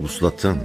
Vuslatım.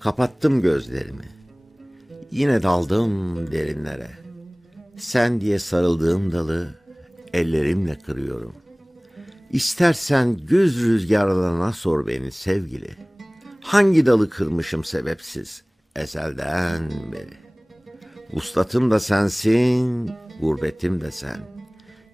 Kapattım gözlerimi. Yine daldım derinlere. Sen diye sarıldığım dalı ellerimle kırıyorum. İstersen güz rüzgarlarına sor beni sevgili. Hangi dalı kırmışım sebepsiz ezelden beri. Vuslatım da sensin, gurbetim de sen.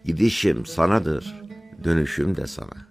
Gidişim sanadır, dönüşüm de sana.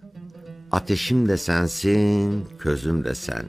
Ateşim de sensin, közüm de sen.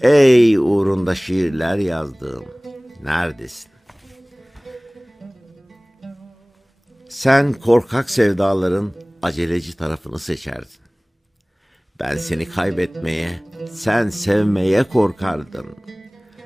Ey uğrunda şiirler yazdığım, neredesin? Sen korkak sevdaların aceleci tarafını seçerdin. Ben seni kaybetmeye, sen sevmeye korkardın.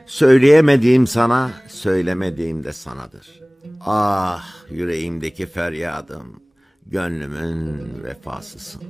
Söyleyemediğim sana, söylemediğim de sanadır. Ah yüreğimdeki feryadım, gönlümün vefasısın.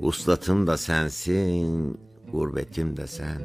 Vuslatım da sensin, gurbetim de sen.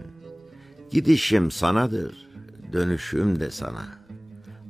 Gidişim sanadır, dönüşüm de sana.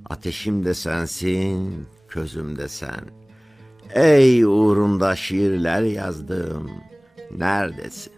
Ateşim de sensin, közüm de sen. Ey uğrunda şiirler yazdım, neredesin?